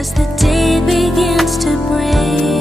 as the day begins to break.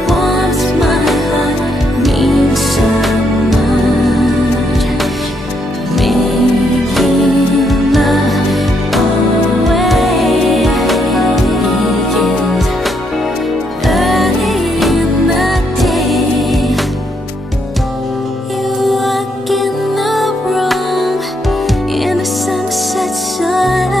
time.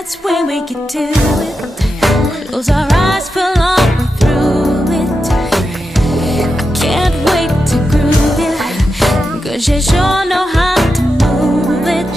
that's when we can do it. Close our eyes for on through it. I can't wait to groove it. Cause you sure know how to move it.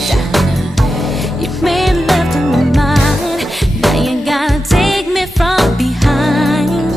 You made love to my mind. Now you gotta take me from behind.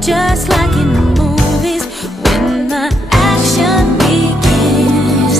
Just like in the movies, when the action begins,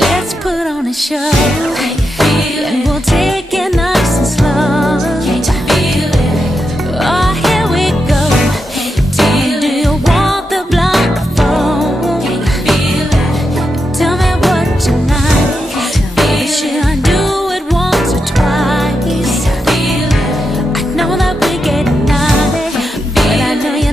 let's put on a show.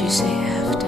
you say after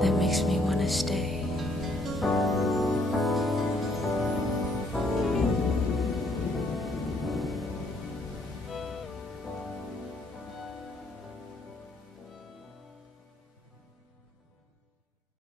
that makes me want to stay.